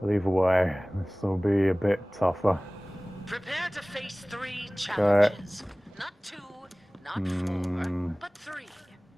But either way, this will be a bit tougher. Prepare to face three challenges. Not two, not Hmm. four, but three.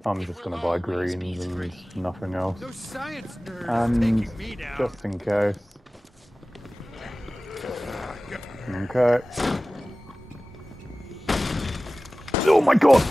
I'm just gonna buy greens and nothing else. Those science nerds are And taking me down. just in case. Okay. Oh my god!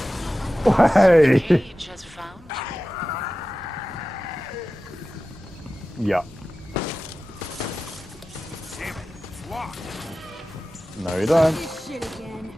Hey! Cage has found you. yeah. No, you don't. This shit again.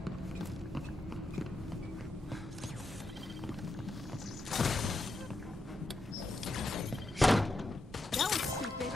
That was stupid.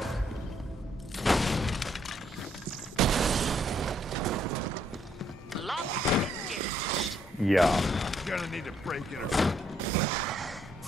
Lock engaged. Yeah, Gonna need a break in or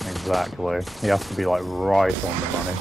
exactly. He has to be like right on the money.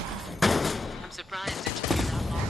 I'm surprised it took you that long.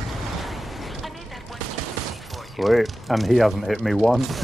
I made that one easy for you. Sweet. And he hasn't hit me once.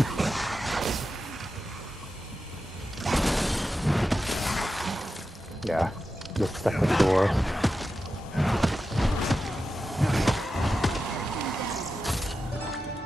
yeah, just step the Stegosaurus.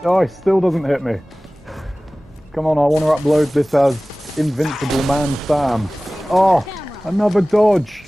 Oh, he still doesn't hit me. Come on, I want to upload this as Invincible Man Sam. Oh, another dodge.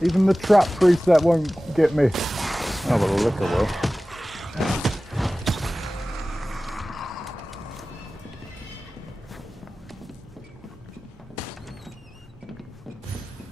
Even the trap preset won't get me. Oh, but the Licker will.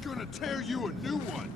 Gonna tear you a new one.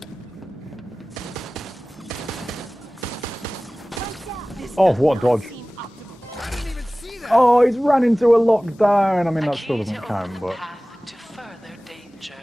Oh, what a dodge. I didn't even see that. Oh, he's run into a lockdown. I mean, that still doesn't count, but path to further danger.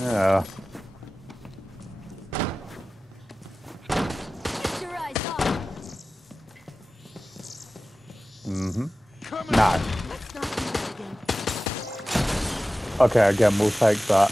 yeah. Get your eyes off. Mm-hmm. Coming. No. Let's start from there again. Okay, again, we'll take that.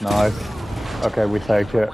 Nice. Okay, we take it.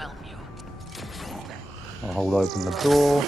I'll hold open the door.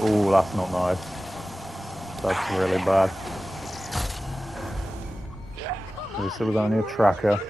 Oh, that's not nice. That's really bad. At least it was only a tracker.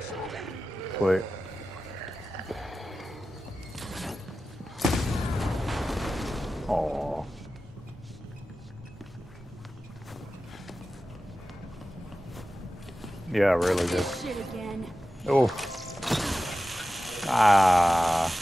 Sweet. Oh. Yeah, really good. This shit again. Oh. Ah.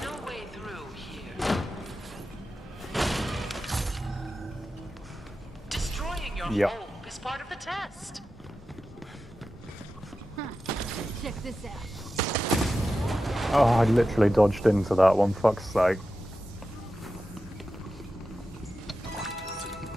No way through here. Destroying your Yep. hope is part of the test. Check this out. Oh, I literally dodged into that one, fuck's sake.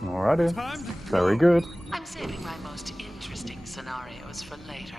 Alrighty. Time to Very good. I'm saving my most interesting scenarios for later.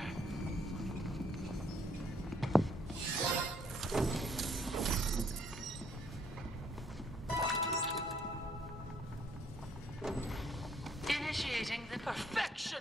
Initiating the perfection.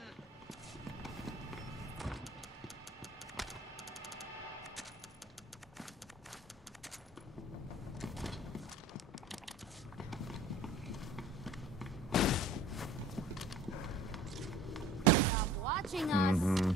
Stop watching us. Mm-hmm.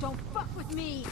Don't fuck with me.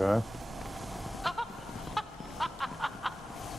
Okay.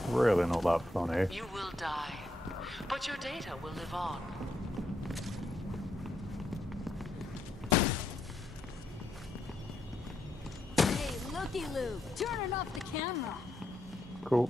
Really not that funny. You will die, but your data will live on. Hey, looky Lou, turning off the camera. Cool.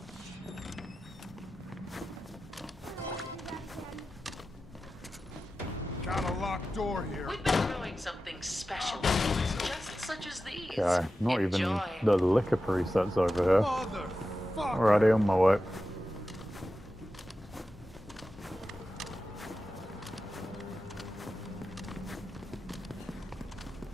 Got a locked door here. We've been growing something special, just such as these. Okay, not even the Licker presets over here. Motherfucker. Alrighty, on my way.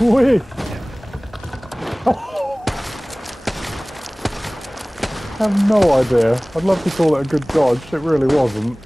Wait. Have no idea. I'd love to call it a good dodge. It really wasn't.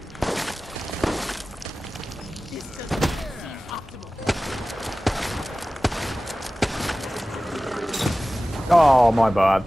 Oh, my bad.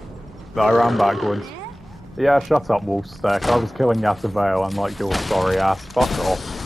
I ran backwards. Yeah, shut up, Wolfstack. I was killing Yateveo unlike your sorry ass. Fuck off.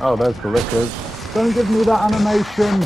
Oh. There's the Lickers. Don't give me that animation.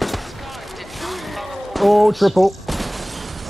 Scar did not follow Oh, triple.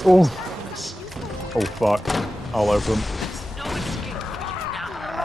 Oh. Oh, fuck. I'll open.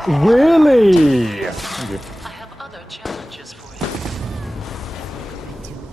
Really? Thank you. I have other challenges for you.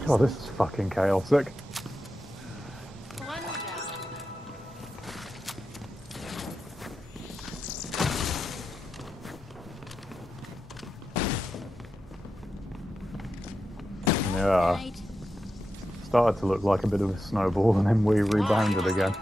God, this is fucking chaotic. Yeah. Started to look like a bit of a snowball and then we rebounded again.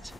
It.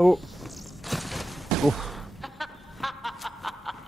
Oh. Oof.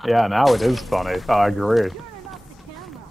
Yeah, now it is funny. I agree. Turning off the camera.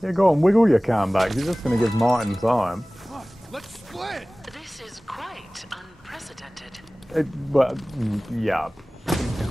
Yeah, go on, wiggle your cam back. You're just going to give Martin time. Huh, let's split. This is quite unprecedented. It, well, mm, yeah.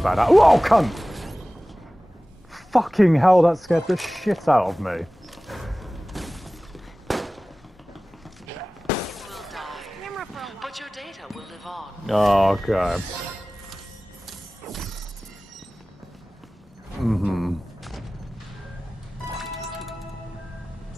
Bad. Oh, cunt! Fucking hell, that scared the shit out of me. You will die, Camera for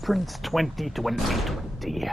Prince 20, 2020.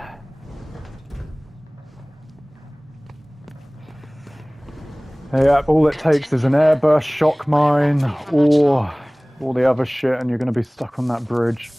Yeah, all it takes is an airburst, shock mine, or all the other shit, and you're going to be stuck on that bridge.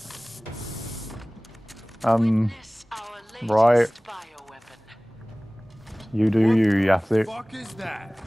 Um, Witness our right. you do you, Yassi. Fuck is that?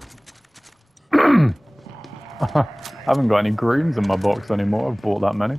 I haven't got any greens in my box anymore. I've bought that many.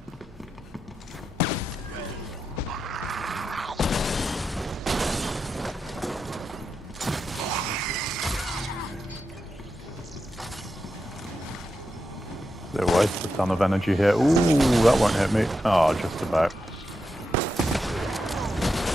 Ton of energy here. Ooh, that won't hit me. Oh, just about.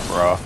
Bruh.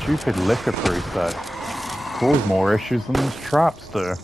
Stupid Licker preset. Cause more issues than these traps do.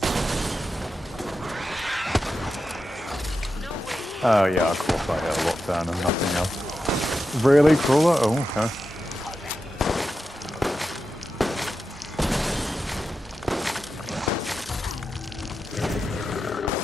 Oh yeah, of course I hit a lockdown and nothing else. Really, crawler? Oh, okay.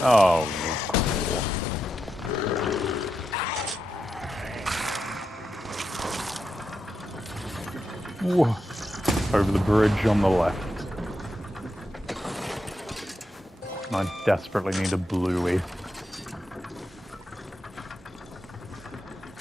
Oh, Whoa. Over the bridge on the left. I desperately need a bluey.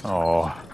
Oh.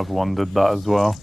I've wondered that as well.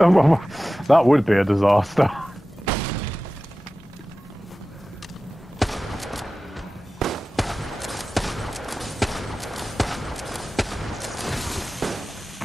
That would be a disaster.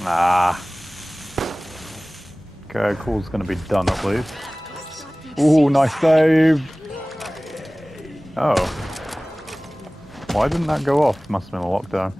Ah. Okay, cool's gonna be done at least. Ooh, nice save! Oh. Why didn't that go off? Must have been a lockdown.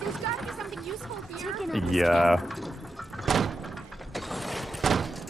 There's gotta be something useful here. Yeah.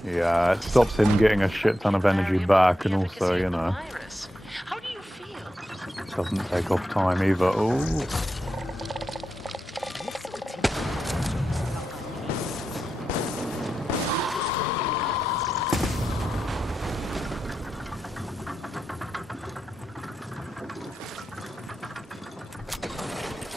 Yeah, it stops him getting a shit ton of energy back and also, you know, Virus. How do you feel? doesn't take off time either. Oh,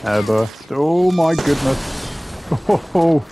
airburst. Oh my goodness. Oh,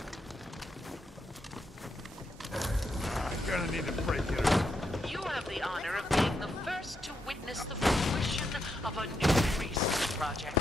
I'm gonna need to break it. You have the honor of being the first to witness the fruition of a new research project.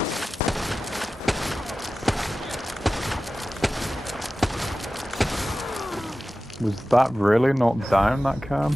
was that really not down, that cam?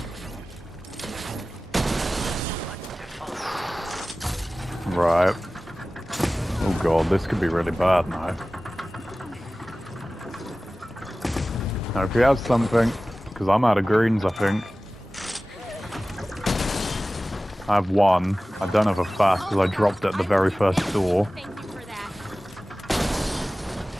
Right. Oh god, this could be really bad now. Now if he has something, because I'm out of greens I think. I have one. I don't have a fast because I dropped at the very first door. Thank you for that.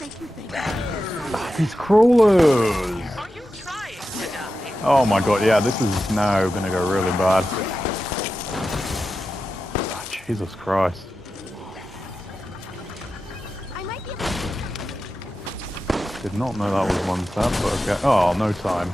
Thank you. These crawlers! Are you trying to die? Oh my god, yeah, this is now gonna go really bad. Jesus Christ. I might be able to Did not know that was one tap, but okay. Oh, no time.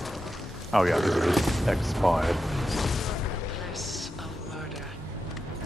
Oh yeah, this is just expired. Bliss of murder.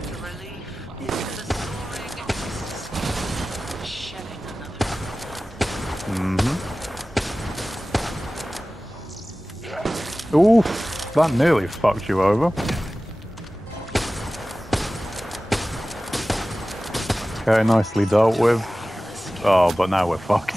The relief, the soaring ecstasy, shedding another. Mm-hmm. Oof, that nearly fucked you over. Okay, nicely dealt with. Oh, but now we're fucked.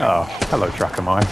Oh, hello, tracker mine.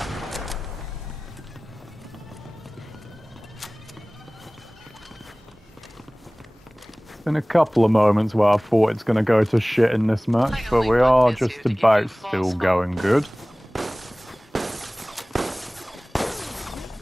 It's Been a couple of moments where I thought it's going to go to shit in this match, but we are just about still going good. make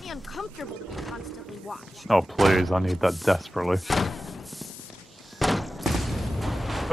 me uncomfortable to constantly watch. Oh please, I need that desperately.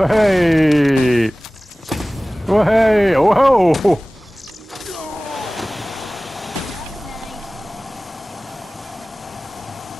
Hey! Oh hey! Whoa!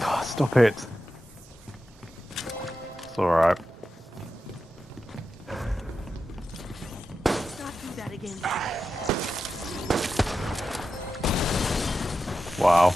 Ah, Stop it! It's alright. Not do that again. Wow.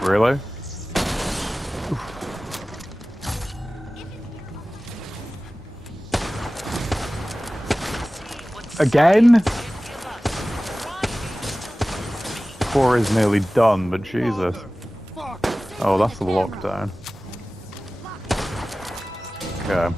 Really? Again? Four is nearly done, but Jesus. Oh, that's the lockdown. Okay.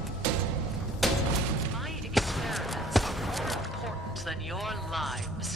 My experiments are more important than your lives.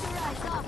Your eyes off.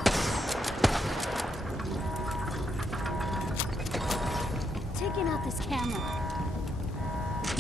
Taking out this camera.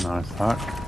Nice hack.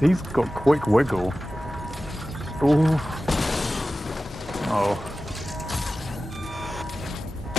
He's got quick wiggle. Ooh. Oh.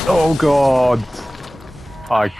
Oh god. I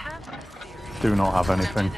do not have anything.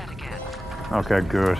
Okay, good.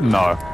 No.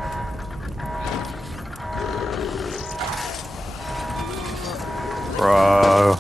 Bro.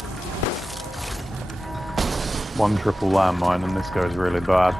One triple landmine and this goes really bad.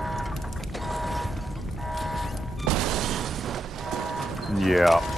Yeah.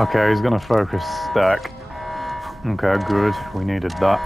Okay, he's gonna focus stack. Okay, good. We needed that.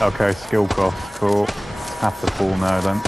Okay, skill cost, cool. Have to fall now then.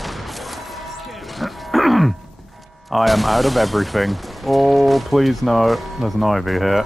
I am out of everything. Oh, please no. There's an ivy here.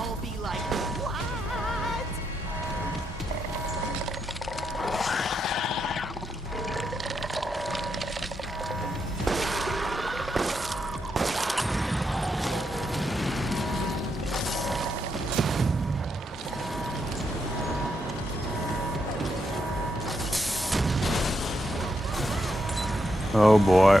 Oh boy.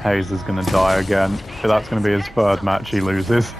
Hayes is gonna die again. That's gonna be his third match he loses.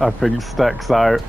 I think Steck's out.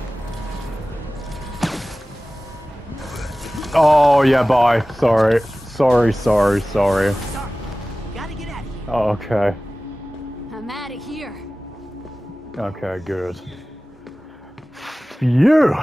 Oh yeah, bye. Sorry. Sorry, sorry, sorry. Sorry. Gotta get out of here. Oh, okay. I'm out of here. Okay, good. Phew!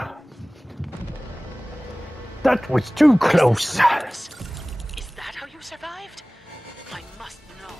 That was too close.